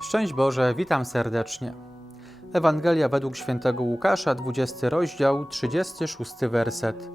Szczęść Boże, witam serdecznie. Ewangelia według świętego Łukasza, 20 rozdział, 36 werset.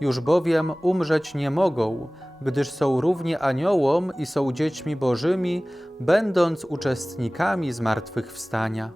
Już bowiem umrzeć nie mogą, gdyż są równi aniołom i są dziećmi bożymi, będąc uczestnikami zmartwychwstania.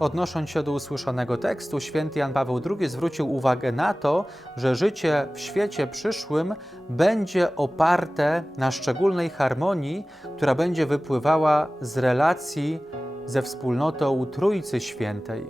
Odnosząc się do usłyszanego tekstu, święty Jan Paweł II zwrócił uwagę na to, że życie w świecie przyszłym będzie oparte na szczególnej harmonii, która będzie wypływała z relacji ze wspólnotą Trójcy Świętej.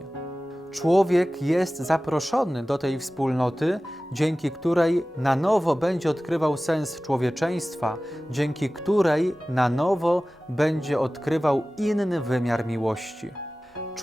Człowiek jest zaproszony do tej wspólnoty, dzięki której na nowo będzie odkrywał sens człowieczeństwa, dzięki której na nowo będzie odkrywał inny wymiar miłości.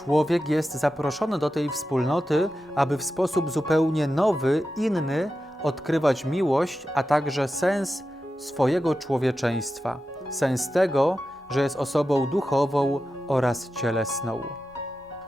Człowiek jest zaproszony do tej wspólnoty, aby w sposób zupełnie nowy, inny odkrywać miłość, a także sens swojego człowieczeństwa, sens tego, że jest osobą duchową oraz cielesną.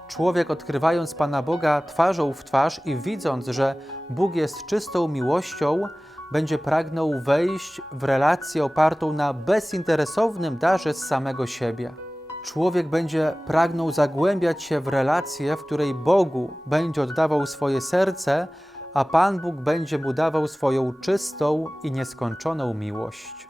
Człowiek, odkrywając Pana Boga twarzą w twarz i widząc, że Bóg jest czystą miłością, będzie pragnął wejść w relację opartą na bezinteresownym darze z samego siebie. Człowiek będzie pragnął zagłębiać się w relację, w której Bogu będzie oddawał swoje serce, a Pan Bóg będzie mu dawał swoją czystą i nieskończoną miłość.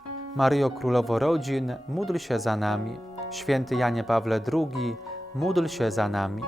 Maryjo Królowo Rodzin, módl się za nami. Święty Janie Pawle II, módl się za nami.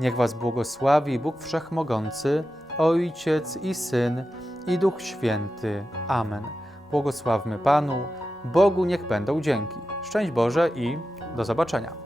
Niech Was błogosławi Bóg Wszechmogący, Ojciec i Syn i Duch Święty. Amen. Błogosławmy Panu, Bogu niech będą dzięki. Szczęść Boże i do zobaczenia.